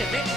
watch.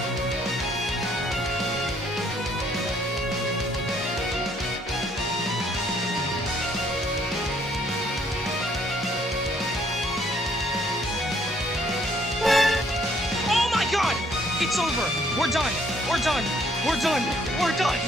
Oh my god! It's over! We're done! We're done! We're done! We're done!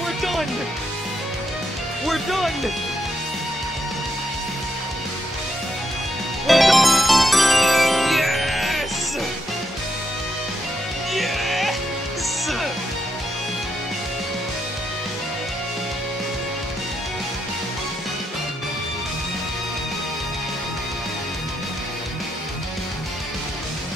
We're done! We're done! We're done. Yeah!